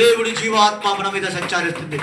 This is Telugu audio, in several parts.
దేవుడి జీవాత్మ మన మీద సంచారిస్తుంది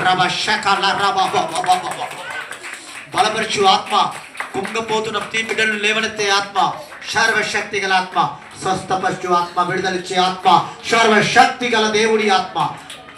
రవ శకల రవ బలపరచు ఆత్మ కుంగపోతున్న తీపిడలు లేవనెత్తే ఆత్మ సర్వశక్తి గల ఆత్మ స్వస్థపరచు ఆత్మ విడుదలిచ్చే ఆత్మ సర్వశక్తి గల దేవుడి ఆత్మ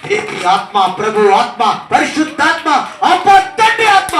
దేవి ఆత్మ ప్రభు ఆత్మ పరిశుద్ధాత్మ అప్ప తండ్రి ఆత్మ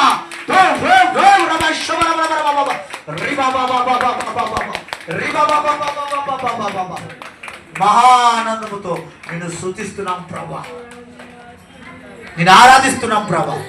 రిబా బాబా బాబా బాబా బాబా రిబా బాబా బాబా బాబా బాబా మహా బ మహానందముతో నేను శృతిస్తున్నాం ప్రభా. నేను ఆరాధిస్తున్నాం ప్రభా.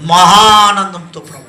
మహానందంతో ప్రభు.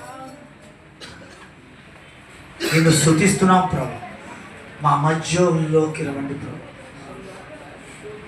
నేను శృతిస్తున్నాం ప్రభు. మా మధ్యలోకి రండి ప్రభు.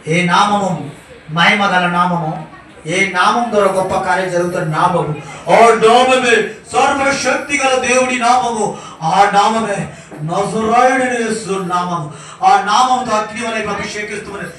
ఏ నామము మహిమ గల నామము ఏ నామం ద్వారా గొప్ప కార్యం జరుగుతున్న నామము? ఆ నామమే సర్వశక్తి గల దేవుడి నామము. ఆ నామమే నజరాయుడిని నామము. ఆ నామంతో అగ్ని వలె అభిషేకిస్తున్నది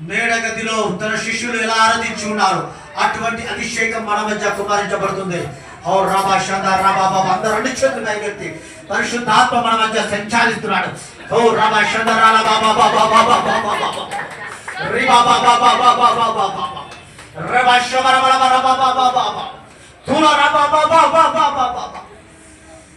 మేడగదిలో తన శిష్యులు ఎలా ఆరాధించి ఉన్నారు? అటువంటి అభిషేకం మన మధ్య కుమారించబడుతుంది. ఓ రాబా షదా రాబా బాబా అందరూ రెండు చేతులు పైకెత్తి పరిశుద్ధాత్మ మన మధ్య సంచాలిస్తున్నాడు. ఓ రాబా షదా రాలా బాబా బాబా బాబా బాబా బాబా. రి బాబా బాబా బాబా బాబా బాబా.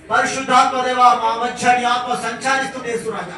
పరిశుద్ధాత్మ దేవ మా మధ్యని ఆత్మ సంచారిస్తుంది యేసురాజా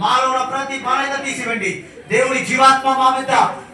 మాలో ఉన్న ప్రతి బలహీనత తీసివండి దేవుడి జీవాత్మ మా మీద.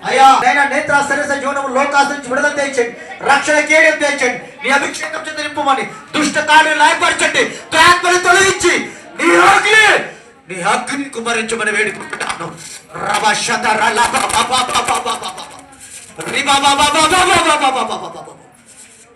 అయ్యా నైనా నేత్ర సరస జీవనము లోకాశ నుంచి విడుదల తెచ్చండి రక్షణ కేడం తెచ్చండి నీ అభిషేకం చెంది నింపమని దుష్ట కార్యం లాయపరచండి. దురాత్మని తొలగించి నీ అగ్ని నీ అగ్ని కుమరించమని వేడుకుంటున్నాను. రవ శత రల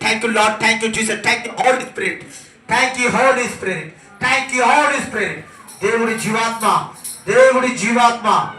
thank you Lord thank you Jesus thank you Holy Spirit thank you Holy Spirit thank you Holy Spirit దేవుడి జీవాత్మ దేవుడి జీవాత్మ.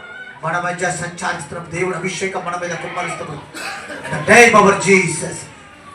మన మధ్య సంచారిస్తున్న దేవుడి అభిషేకం మన మీద కుమ్మరిస్తున్నాం జీసస్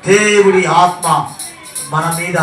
దేవుడి ఆత్మ మన మీద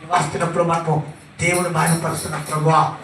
నివాస్తున్నప్పుడు మనము దేవుడు మహిమపరుస్తున్న ప్రభా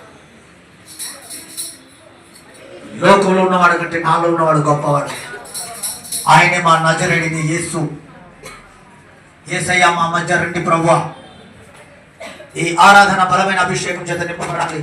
లోకంలో ఉన్నవాడు కంటే నాలో ఉన్నవాడు గొప్పవాడు. ఆయనే మా నజరేడిని యేసు. ఏసయ్య మా మధ్య రండి ప్రభు ఈ ఆరాధన బలమైన అభిషేకం చేత నింపబడాలి.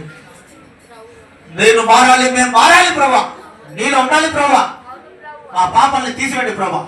నేను మారాలి మేము మారాలి ప్రభా నీలో ఉండాలి ప్రభా మా పాపల్ని తీసివేండి ప్రభా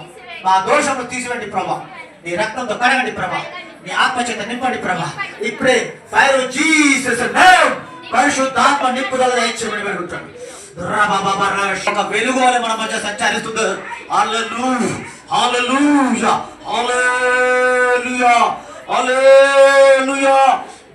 మా దోషంలో తీసివేండి ప్రభా నీ రక్తంతో కడగండి ప్రభా నీ ఆత్మచేత నింపండి ప్రభా ఇప్పుడే ఫైర్ జీసస్ నేమ్. పరిశుద్ధాత్మ నింపుదల దయచేయమని వేడుకుంటాను ఒక మన మధ్య సంచరిస్తుంది.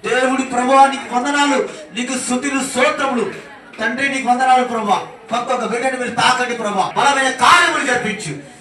దేవుడి ప్రభా నీకు వందనాలు. నీకు శుతులు స్తోత్రములు. తండ్రి నీకు వందనాలు ప్రభా పక్క ఒక బిడ్డని మీరు తాకండి ప్రభా బలమైన కార్యములు జరిపించు.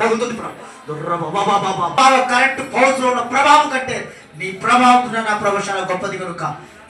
తగుతుంది ప్రభా కరెంట్లో ఉన్న ప్రభావం కంటే నీ ప్రభావం నా ప్రభావాల గొప్పది కనుక.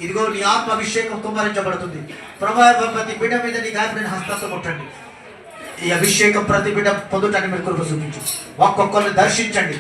ఇదిగో నీ ఆత్మ అభిషేకం కుమ్మరించబడుతుంది ప్రభావ ప్రతి బిడ్డ మీద నీ గాయపడిన హస్తాన్ని కొట్టండి. ఈ అభిషేకం ప్రతి బిడ్డ పొందుటాన్ని మీరు కృప చూపించు. ఒక్కొక్కరిని దర్శించండి.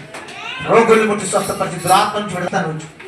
రోగులు ముట్టి స్వస్థపరిచి దురాత్మను చూడతాను విడతాను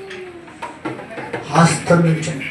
హస్తం నుంచండి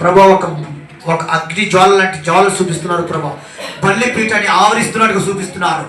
ప్రభా ఒక ఒక అగ్ని జ్వాల లాంటి జ్వాలలు చూపిస్తున్నారు ప్రభా. బల్లి పీఠాన్ని ఆవరిస్తున్నట్టుగా చూపిస్తున్నారు.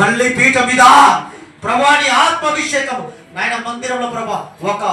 బల్లి పీఠ మీద ప్రభాని ఆత్మాభిషేకం నాయన మందిరంలో ప్రభా ఒక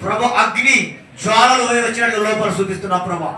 ప్రభ అగ్ని జ్వాలలు వచ్చినట్టుగా లోపల చూపిస్తున్నా ప్రభా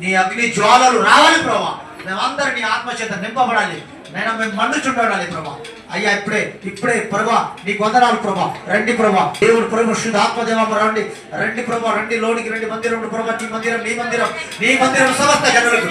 నీ అగ్ని జ్వాలలు రావాలి ప్రభా మేమందరం నీ ఆత్మచేత నింపబడాలి నేను మేము మండుచుండాలి ప్రభా అయ్యా ఇప్పుడే ఇప్పుడే ప్రభా నీకు వందనాలు ప్రభా రండి ప్రభా దేవుడు ప్రభు శుద్ధ ఆత్మదేవ రండి రండి ప్రభా రండి లోనికి రండి మందిరం ప్రభా నీ మందిరం నీ మందిరం నీ మందిరం సమస్త జనులకు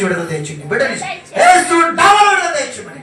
విడుదల తెచ్చింది బిడ్డని యేసు నామములో విడుదల తెచ్చుమని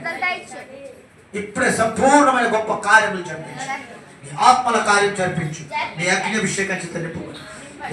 ఇప్పుడే సంపూర్ణమైన గొప్ప కార్యములు జరిపించు. నీ ఆత్మల కార్యం జరిపించు. నీ అగ్ని అభిషేకం చేత నింపు.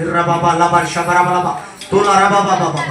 ఇర్రబాబా లబా శబరబలబ తూల రబాబా బాబా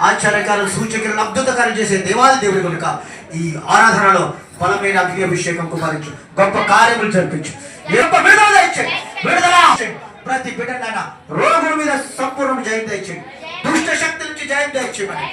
ఆశ్చర్యకారులు సూచకులను అద్భుతకారం చేసే దేవాది దేవుడి కనుక ఈ ఆరాధనలో బలమైన అగ్ని అభిషేకం కుమారించు. గొప్ప కార్యములు జరిపించు. విడుదల. విడుదల ప్రతి ప్రతి బిడ్డనైనా రోగుల మీద సంపూర్ణ జయం దయచేయండి దుష్ట శక్తి నుంచి జయం దయచేయమని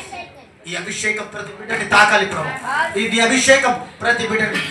ఈ అభిషేకం ప్రతి బిడ్డని తాకాలి ప్రభు ఇది అభిషేకం ప్రతి బిడ్డని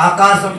ఆకాశం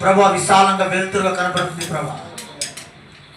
ప్రభు విశాలంగా వెలుతురుగా కనబడుతుంది ప్రభు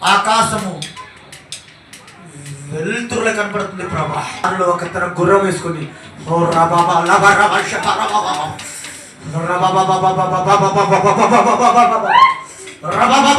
ఆకాశము వెలుతురులో కనపడుతుంది ప్రభావ అందులో ఒక తన గుర్రం వేసుకొని ఓ రబాబా లబ బాబా షబ రబాబా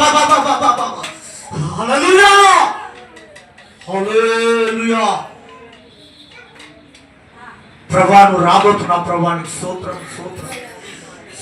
ప్రభాను రాబోతున్నా ప్రభానికి సూత్రం సూత్రం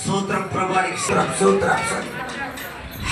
సూత్రం ప్రభానికి సూత్రం సూత్రం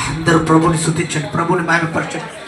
అందరూ ప్రభుని శుద్ధించండి ప్రభుని మాయపరచండి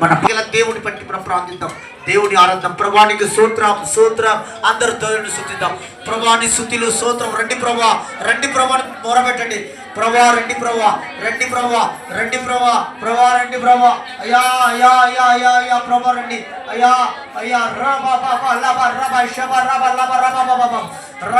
మన పిల్లల దేవుని పట్టి మనం ప్రార్థిద్దాం దేవుని ఆరాధన ప్రభానికి సూత్రం సూత్రం అందరు దేవుని శుద్ధిద్దాం ప్రభాని శుద్ధిలు సూత్రం రండి ప్రభా రండి ప్రభా మొరబెట్టండి ప్రభా రండి ప్రభా రండి ప్రభా రండి ప్రభా ప్రభా రండి ప్రభా అయ్యా అయా అయా అయా అయా ప్రభా రండి అయ్యా అయ్యా రబా బాబా లబ రబ శబ రబ లబ బా బాబా బాబా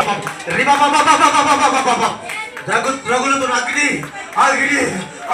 బా రిబ బాబా బాబా బాబా బాబా బాబా రగు రగులుతున్న అగ్ని అగ్ని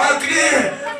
అగ్ని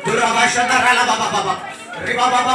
దురాభాషణ బాబా బాబా బాబా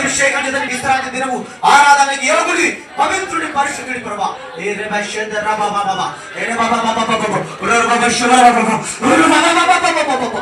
అభిషేకాన్ని విశ్రాంతి దినము ఆరాధనకి యోగుడి పవిత్రుడి పరిశుద్ధుడి ప్రభా ఏ రే బషంద రబా బాబా ఏ రే బాబా బాబా బాబా ఉరర్ బాబా శివ బాబా ఉరర్ బాబా బాబా బాబా బాబా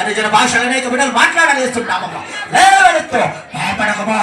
అనే జన భాషలు అనేక బిడ్డలు మాట్లాడలేస్తున్నామమ్మా లేవనెత్తో భయపడకమా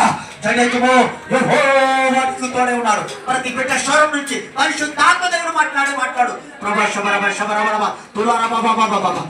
జడెత్తుము యెహోవాతోనే ఉన్నారు ప్రతి బిడ్డ స్వరం నుంచి పరిశుద్ధాత్మ దగ్గర మాట్లాడే మాట్లాడు. ప్రభా బాబా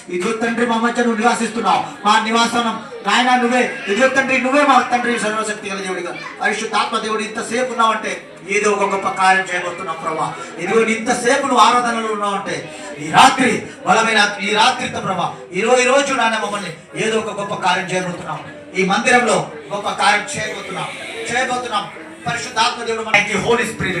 తండ్రి మా మధ్య నువ్వు నివాసిస్తున్నావు. మా నివాసనం. నాయన నువ్వే. ఇదో తండ్రి నువ్వే మా తండ్రి. సర్వశక్తి గల దేవుడిగా. పరిశుద్ధాత్మ దేవుడు ఇంతసేపు ఉన్నావంటే ఏదో ఒక గొప్ప కార్యం చేయబోతున్నాం ప్రభా. ఇదిగో ఇంతసేపు నువ్వు ఆరాధనలో ఉన్నావంటే ఈ రాత్రి బలమైన ఈ రాత్రితో ప్రభా ఈ రోజు ఈ రోజు నాన్న మమ్మల్ని ఏదో ఒక గొప్ప కార్యం చేయబోతున్నాం ఈ మందిరంలో గొప్ప కార్యం చేయబోతున్నాం చేయబోతున్నాం పరిశుద్ధాత్మ దేవుడు thank you Holy Spirit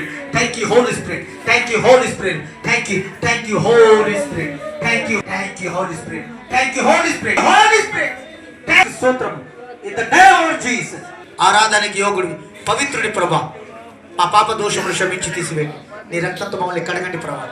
thank you Holy Spirit thank you Holy Spirit thank you thank you Holy Spirit thank you thank you Holy Spirit thank you Holy Spirit Holy Spirit thank సూత్రం in the name of Jesus ఆరాధనకి యోగుడు పవిత్రుడి ప్రభా. మా పాప దోషములు క్షమించి తీసివేయండి. నీ రక్తంతో మమ్మల్ని కడగండి ప్రభా.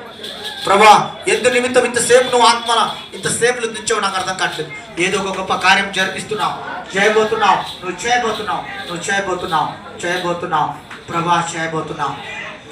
ప్రభా ఎందు నిమిత్తం ఇంతసేపు నువ్వు ఆత్మన ఇంతసేపు దించావు నాకు అర్థం కావట్లేదు. ఏదో ఒక గొప్ప కార్యం జరిపిస్తున్నావు. చేయబోతున్నావు. నువ్వు చేయబోతున్నావు. నువ్వు చేయబోతున్నావు. చేయబోతున్నావు. ప్రభా చేయబోతున్నావు.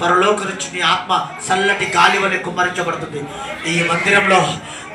పరలోక నుంచి నీ ఆత్మ చల్లటి గాలి వలె కుమ్మరించబడుతుంది. ఈ మందిరంలో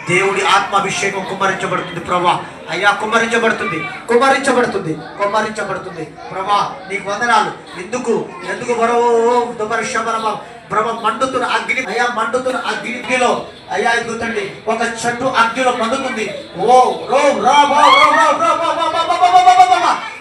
దేవుడి ఆత్మాభిషేకం కుమ్మరించబడుతుంది ప్రభా. అయ్యా కుమ్మరించబడుతుంది. కుమ్మరించబడుతుంది. కుమ్మరించబడుతుంది. ప్రభా నీకు వందనాలు. ఎందుకు? ఎందుకు? మరో దుపరిశమరమ ప్రభ మండుతున్న అగ్ని అయ్యా మండుతున్న అగ్నిలో అయ్యా ఎదుగుతండి ఒక చెట్టు అగ్నిలో మండుతుంది. ఓ రో రా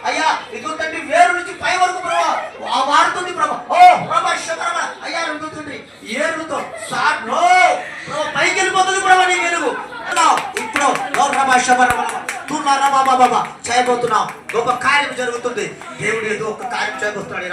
అయ్యా ఎదుగుతండి వేరు నుంచి పై వరకు ప్రభా. మారుతుంది ప్రభ. ఓ ప్రభ అయ్యా ఎదుగుతుంది ఏరుతో సార్ నో. ప్రభ పైకి వెళ్ళిపోతుంది ప్రభ నీ వెలుగు ఇప్పుడు ఓ ప్రభా శబరమ తూ నా బాబా బాబా చేయబోతున్నావు గొప్ప కార్యం జరుగుతుంది. దేవుడు ఏదో ఒక కార్యం చేయబోతున్నాడు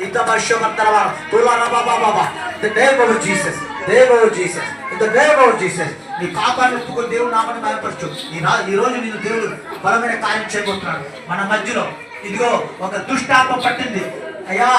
ఈ ఇంత వర్షమంతర తులా రబా బా the name of Jesus name of Jesus the name of Jesus నీ పాపాన్ని ఒప్పుకొని దేవుడు నామని భయపరచు ఈ రా ఈ రోజు నేను దేవుడు బలమైన కార్యం చేయబోతున్నాడు మన మధ్యలో ఇదిగో ఒక దుష్టాత్మ పట్టింది. అయ్యా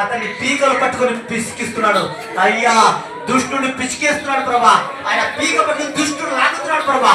అతన్ని పీకలు పట్టుకొని పిసికిస్తున్నాడు. అయ్యా దుష్టుని పిసికేస్తున్నాడు ప్రభా. ఆయన పీక పట్టుకుని దుష్టుడు లాగుతున్నాడు ప్రభా.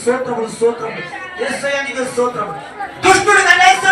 స్తోత్రములు స్తోత్రములు ఎస్ఐనికి స్తోత్రములు దుష్టుడు కన్నా యేసు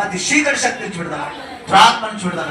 అది చీకటి శక్తి నుంచి విడుదల ప్రాత్మ నుంచి విడుదల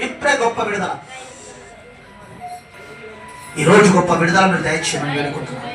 ఇప్పుడే గొప్ప విడుదల ఈ రోజు గొప్ప విడుదల మీరు దయచేయమని వేడుకుంటున్నాను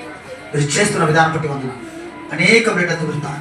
మీరు చేస్తున్న విధానం బట్టి వందన అనేక బిడ్డలు దొరుకుతా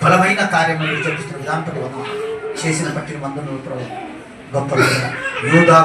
బలమైన కార్యం మీరు జరిపిస్తున్న విధానం బట్టి వందన చేసిన పట్టిన వందన గొప్ప విడుదల యూదా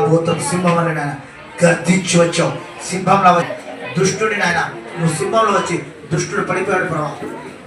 సింహం వల్ల గర్దించి వచ్చావు సింహంలో వచ్చి దుష్టుడి నాయన నువ్వు సింహంలో వచ్చి దుష్టుడు పడిపోయాడు ప్రభావ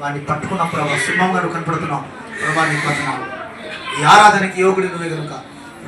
వాడిని పట్టుకున్న ప్రభా. సింహంగా నువ్వు కనపడుతున్నావు. ప్రభా నీకు ఈ ఆరాధనకి యోగుడి నువ్వే కనుక.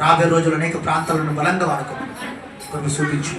రాబోయే రోజులు అనేక ప్రాంతాలను బలంగా వాడుకోమని కొన్ని చూపించు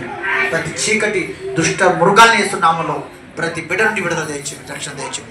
ప్రతి చీకటి దుష్ట మృగాల్ని వేస్తున్న నామంలో ప్రతి బిడ్డ నుండి విడుదల తెచ్చు రక్షణ తెచ్చు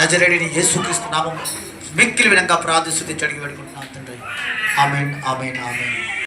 నజరేడిని యేసుక్రీస్తు నామం మిక్కిలి విధంగా ప్రార్థిస్తూ తెచ్చి అడిగి పెడుకుంటున్నాను తండ్రి. Amen amen amen.